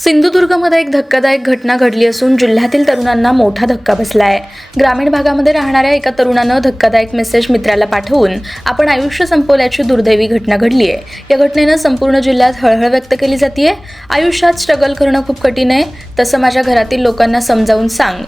सिंधुदुर्गमध्ये एक धक्कादायक घटना घडली असून जिल्ह्यातील तरुणांना मोठा धक्का बसला आहे ग्रामीण भागामध्ये राहणाऱ्या एका तरुणानं धक्कादायक मेसेज मित्राला पाठवून आपण आयुष्य संपवल्याची दुर्दैवी घटना घडली आहे. या घटनेनं संपूर्ण जिल्ह्यात हळहळ व्यक्त केली जाते आयुष्यात स्ट्रगल करणं खूप कठीण आहे. तसं माझ्या घरातील लोकांना समजावून सांग.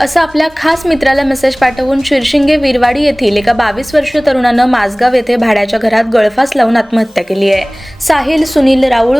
असं आपल्या खास मित्राला मेसेज पाठवून शिरशिंगे विरवाडी येथील एका बावीस वर्षीय तरुणानं माझगाव येथे भाड्याच्या घरात गळफास लावून आत्महत्या केली आहे. साहिल सुनील राऊळ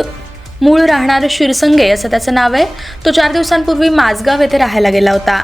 मूळ राहणार शिरसंगे असं त्याचं नाव आहे. तो चार दिवसांपूर्वी माझगाव येथे राहायला गेला होता.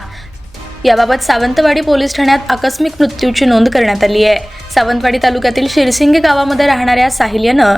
याबाबत सावंतवाडी पोलीस ठाण्यात आकस्मिक मृत्यूची नोंद करण्यात आली आहे. सावंतवाडी तालुक्यातील शिरसिंगे गावामध्ये राहणाऱ्या साहिल यानं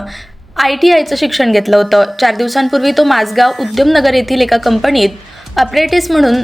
आय टी आयचं शिक्षण घेतलं होतं. चार दिवसांपूर्वी तो माझगाव उद्यमनगर येथील एका कंपनीत अप्रेंटिस म्हणून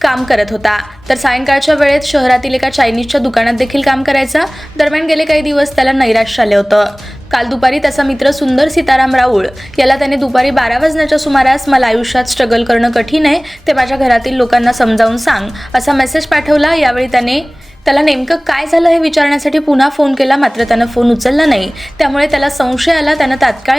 काम करत होता. तर सायंकाळच्या वेळेत शहरातील एका चायनीजच्या दुकानात देखील काम करायचा. दरम्यान गेले काही दिवस त्याला नैराश्य आले होतं. काल दुपारी त्याचा मित्र सुंदर सीताराम राऊळ याला त्याने दुपारी बारा वाजण्याच्या सुमारास मला आयुष्यात स्ट्रगल करणं कठीण आहे ते माझ्या घरातील लोकांना समजावून सांग असा मेसेज पाठवला. यावेळी त्याने त्याला नेमकं काय झालं हे विचारण्यासाठी पुन्हा फोन केला मात्र त्यानं फोन उचलला नाही. त्यामुळे त्याला संशय आला त्यानं तात्काळ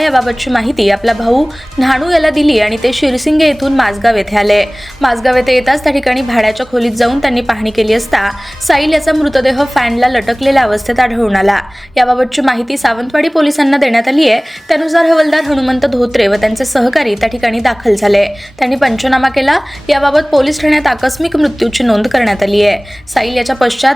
याबाबतची माहिती आपला भाऊ न्हाणू याला दिली आणि ते शिरसिंगे येथून माझगाव येथे आले. माझगाव येथे येताच त्या ठिकाणी भाड्याच्या खोलीत जाऊन त्यांनी पाहणी केली असता साईल याचा मृतदेह फॅनला लटकलेल्या अवस्थेत आढळून आला. याबाबतची माहिती सावंतवाडी पोलिसांना देण्यात आली आहे. त्यानुसार हवालदार हनुमंत धोत्रे व त्यांचे सहकारी त्या ठिकाणी दाखल झाले. त्यांनी पंचनामा केला. याबाबत पोलीस ठाण्यात आकस्मिक मृत्यूची नोंद करण्यात आली आहे. साईल याच्या पश्चात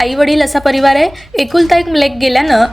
आई वडील असा परिवार आहे. एकुलता एक लेक गेल्यानं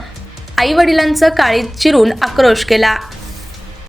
आई वडिलांचं काळीत चिरून आक्रोश केला.